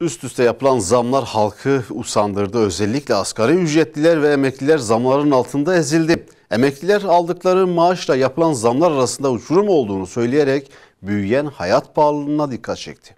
Üst üste yapılan zamlar halkı usandırdı. Özellikle asgari ücretliler ve emekliler zamların altında ezildi. Emekliler aldıkları maaşla yapılan zamlar arasında uçurum olduğunu söyleyerek büyüyen hayat pahalılığına dikkat çekti.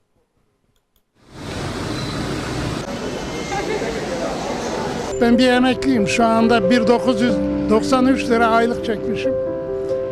Ben bir emekliyim. Şu anda 1993 lira aylık çekmişim.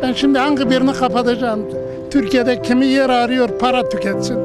Ben şimdi hangi birini kapatacağım? Türkiye'de kimi yer arıyor para tüketsin.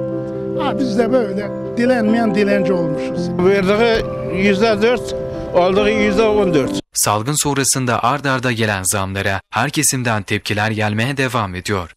Ha biz de böyle dilenmeyen dilenci olmuşuz. Verdiği yüzde dört, aldığı yüzde on dört. Salgın sonrasında ard arda gelen zamlara her kesimden tepkiler gelmeye devam ediyor.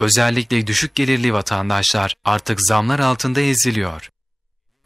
Özellikle düşük gelirli vatandaşlar artık zamlar altında eziliyor.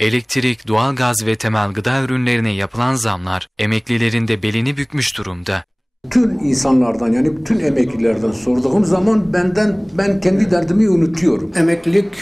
Elektrik, doğalgaz ve temel gıda ürünlerine yapılan zamlar emeklilerin de belini bükmüş durumda. Bütün insanlardan yani bütün emeklilerden sorduğum zaman benden ben kendi derdimi unutuyorum. Emeklilik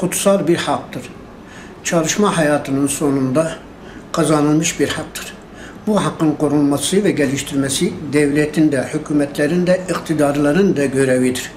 kutsal bir haktır. Çalışma hayatının sonunda kazanılmış bir haktır. Bu hakkın korunması ve geliştirmesi devletin de, hükümetlerin de, iktidarların da görevidir.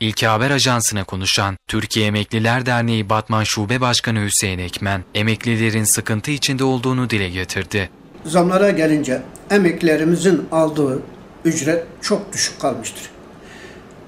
İlki Haber Ajansı'na konuşan Türkiye Emekliler Derneği Batman Şube Başkanı Hüseyin Ekmen, emeklilerin sıkıntı içinde olduğunu dile getirdi. Zamlara gelince emeklilerimizin aldığı ücret çok düşük kalmıştır.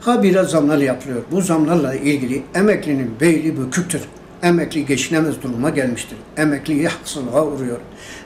Habire zamlar yapılıyor. Bu zamlarla ilgili emeklinin beyni büküktür. Emekli geçinemez duruma gelmiştir. Emekliye haksızlığa uğruyor.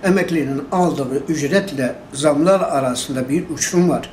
Emeklinin aldığı ücretle zamlar arasında bir uçurum var.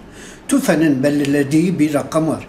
TÜFE'nin belirlediği bir rakam var.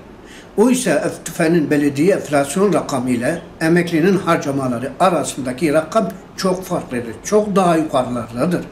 Oysa TÜFE'nin belirlediği enflasyon rakamı ile emeklinin harcamaları arasındaki rakam çok farklıdır. Çok daha yukarılardadır.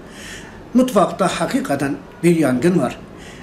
Mutfakta hakikaten bir yangın var.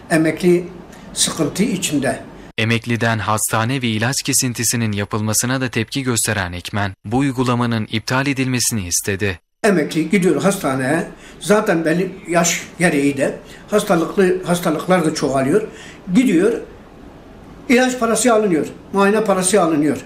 Emekli sıkıntı içinde. Emekliden hastane ve ilaç kesintisinin yapılmasına da tepki gösteren Ekmen, bu uygulamanın iptal edilmesini istedi. Emekli gidiyor hastaneye. Zaten belli yaş gereği de hastalıklı hastalıklar da çoğalıyor. Gidiyor. ilaç parası alınıyor. Muayene parası alınıyor.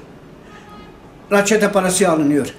Reçete parası alınıyor.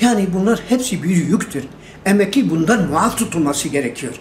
Yani bunlar hepsi bir yüktür. Emekli bundan muaf tutulması gerekiyor.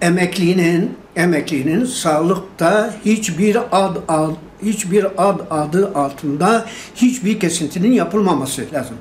Emeklinin emeklinin sağlıkta hiçbir ad, ad hiçbir ad adı altında hiçbir kesintinin yapılmaması lazım.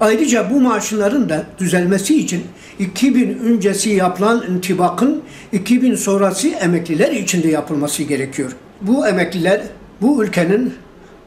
Ayrıca bu maaşların da düzelmesi için 2000 öncesi yapılan intibakın 2000 sonrası emekliler için de yapılması gerekiyor. Bu emekliler bu ülkenin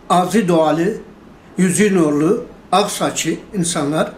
ağzı doğalı, yüzü nurlu, ak saçı insanlar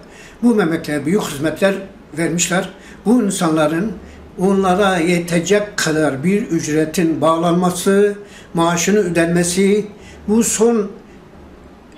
bu memlekete büyük hizmetler vermişler. Bu insanların onlara yetecek kadar bir ücretin bağlanması, maaşını ödenmesi, bu son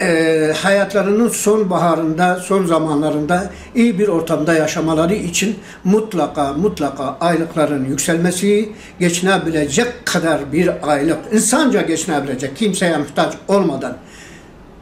e, hayatlarının son baharında, son zamanlarında iyi bir ortamda yaşamaları için mutlaka mutlaka aylıkların yükselmesi, geçinebilecek kadar bir aylık, insanca geçinebilecek, kimseye muhtaç olmadan,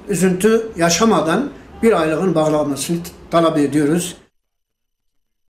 üzüntü yaşamadan bir aylığın bağlanmasını talep ediyoruz.